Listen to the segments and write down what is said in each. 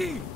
explosive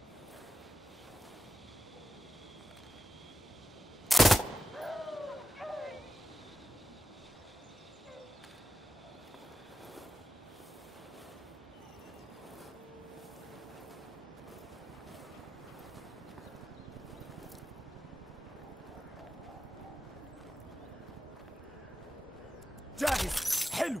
جاهز حلو.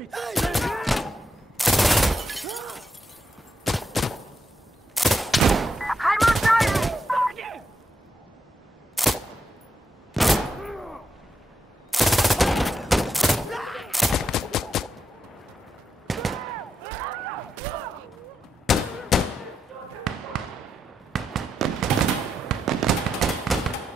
Shit.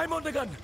I'm on the gun!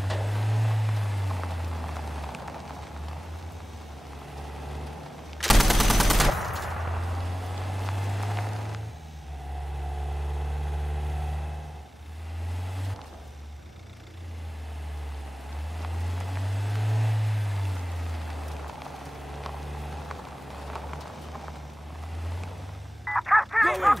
Going!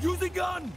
Using gun!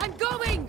I'm going!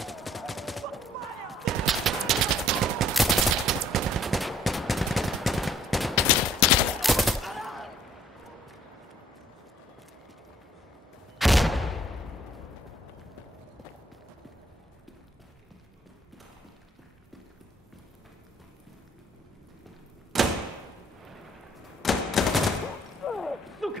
Look!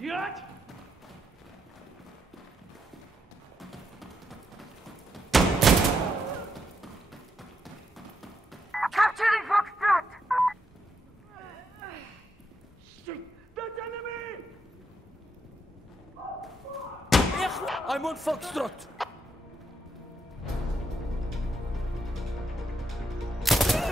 Idiot! Capturing Foxtrot! Shit! That's enemy! I'm Foxtrot!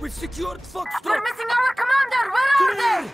We've secured Fox! We're missing our commander! Where are they?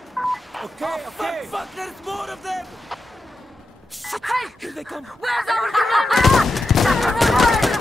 Okay, oh, okay! Fuck, fuck, there's more of them! Shit! Hey! Here they come! Where's our commander?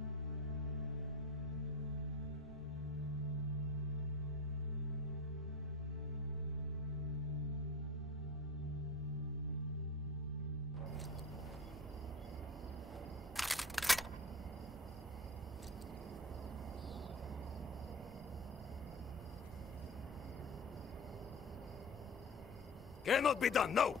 Cannot be done, no!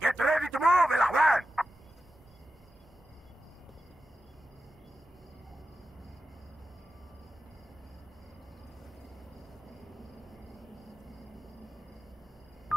Get ready to move, Elahwan!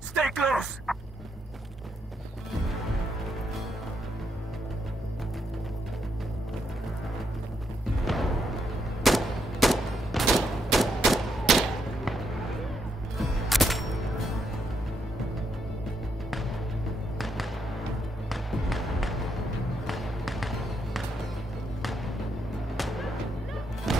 Stay close!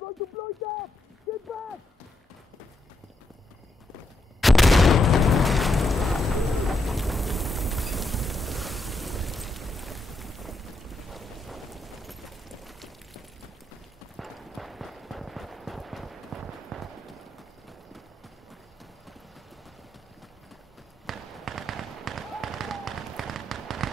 going to blow it up! Get back!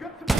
Good.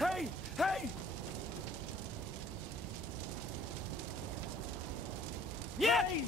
¡Hey! ¡Hey! ¡Yeah! Hey.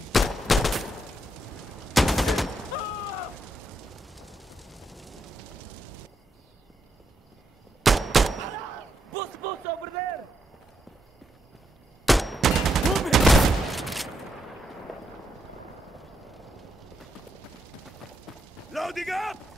Loading up!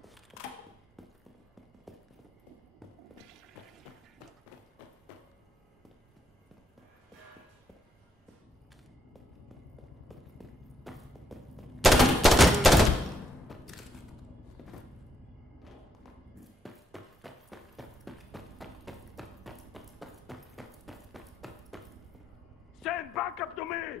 مركب دمي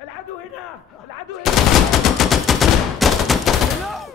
العدو هنا العدو هنا. هلو!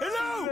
هلو!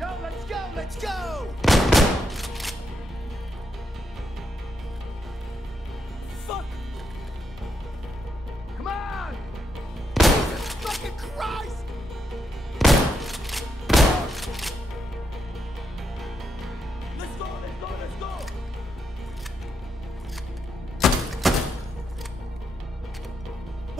Go, let's go, let's go!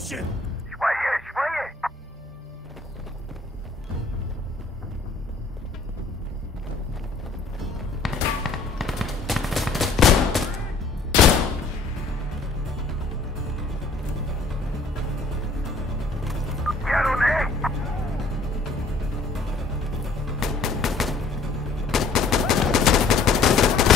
线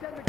Send the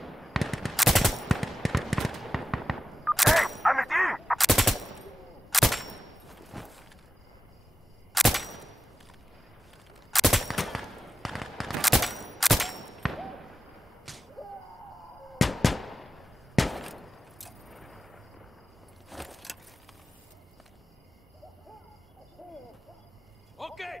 Okay!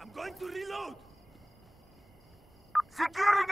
I'm going to reload! Security!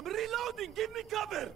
I'm reloading! Give me cover!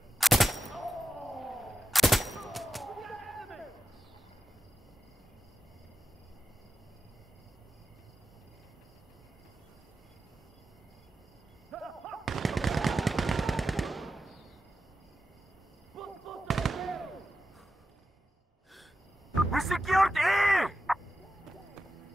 We secured A!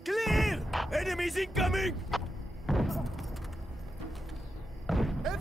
Clear! Enemies incoming!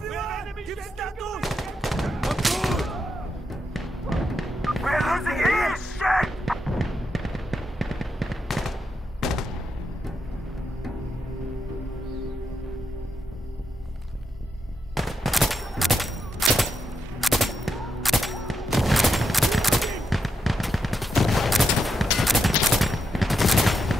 Everyone, give status! We're losing air, shit.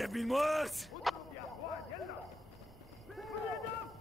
have been worse!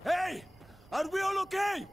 Hey! Are we all okay?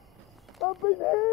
I've eh? been!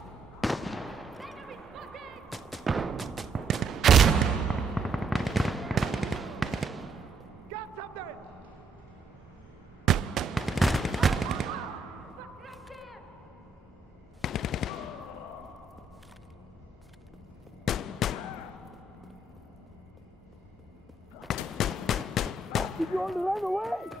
you on the right away.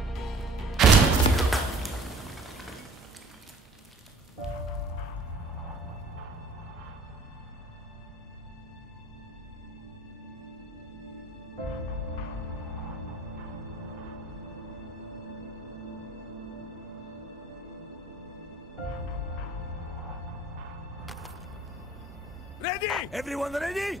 Everyone ready?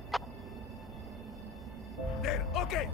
There, okay.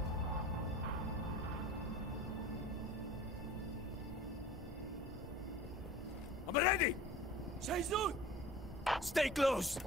I'm ready. Shaizu! Stay close.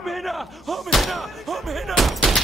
I'm in! I'm in! I'm in!